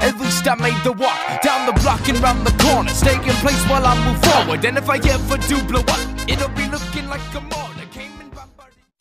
At least I made the walk down the block and round the corner. Stay in place while I move forward. And if I ever do blow up, it'll be looking like a bombarded.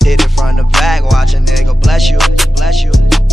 Hit it from the back, watch a nigga bless you, bless you.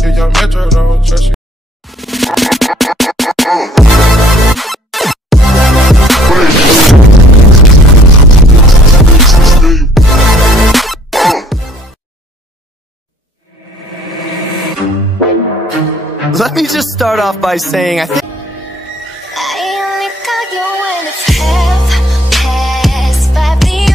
Let me just start off by saying I think.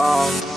I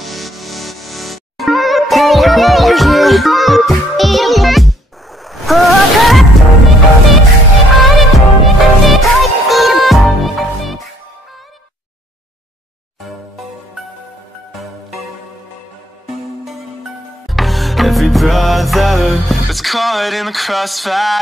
Every brother that's caught in the crossfire.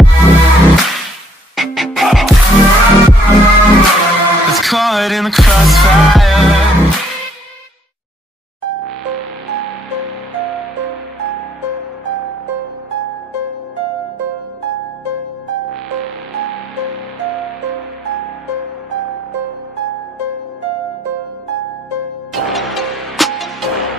That's caught in the crossfire